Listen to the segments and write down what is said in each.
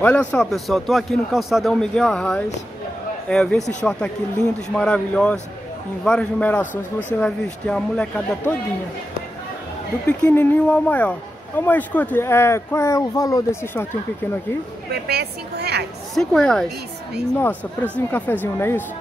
Olha só, pessoal, tô aqui no calçadão Miguel Arraes. É, eu vi esse short aqui lindos, maravilhosos, em várias numerações que você vai vestir a molecada todinha. Do pequenininho ao maior. Ô mãe, escute, é, qual é o valor desse shortinho pequeno aqui? O PP é 5 reais. 5 reais? Isso mesmo. Nossa, preciso de um cafezinho, não é isso?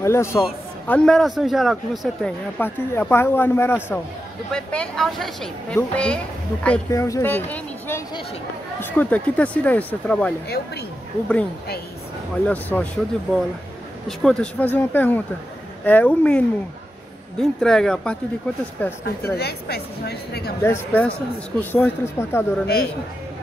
Olha só, Isso. a numeração geral que você tem, a partir, a, a numeração. Do PP ao GG. PP, Do- do- do PP ao GG. PMG e GG. Escuta, que tecido é esse que você trabalha? É o brim. O brim. É isso. Olha só, show de bola. Escuta, deixa eu fazer uma pergunta. É o mínimo de entrega, a partir de quantas peças A partir de entrega? 10 peças nós entregamos. 10 nas peças, excursões transportadoras, não é É, isso?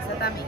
exatamente.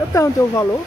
Eu perguntei o valor,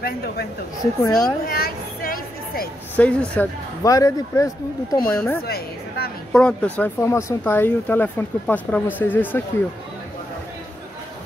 Perguntou, perguntou. Cinco reais. 5 reais, 6 e 7. 6 e 7. Varia de preço do, do tamanho, né? Isso é, exatamente. Pronto, pessoal, a informação tá aí, o telefone que eu passo para vocês é esse aqui, ó.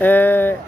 É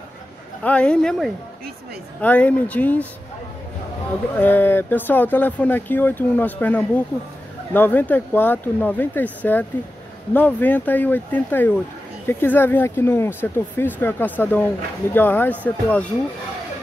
AM, é mãe? Isso mesmo. AM Jeans. É, pessoal, o telefone aqui 81 nosso Pernambuco 94 97 90 e 88. Quem quiser vir aqui no setor físico é o Caçadão Miguel Arraes, setor azul,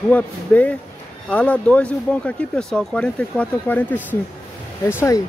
rua B, ala 2 e o banco aqui, pessoal, 44 ou 45. É isso aí.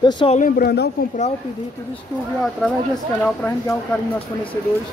Pessoal, lembrando, ao comprar o pedido, distribui através desse canal para a gente ganhar um carinho dos nossos fornecedores.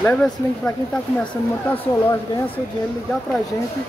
Leva esse link para quem está começando a montar sua loja, ganhar seu dinheiro, ligar para a gente.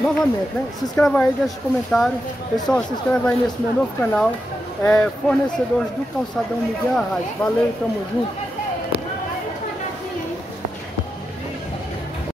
Novamente, né? Se inscreva aí, deixa um comentário. Pessoal, se inscreva aí nesse meu novo canal. É, fornecedores do Calçadão Miguel Arraes. Valeu, tamo junto.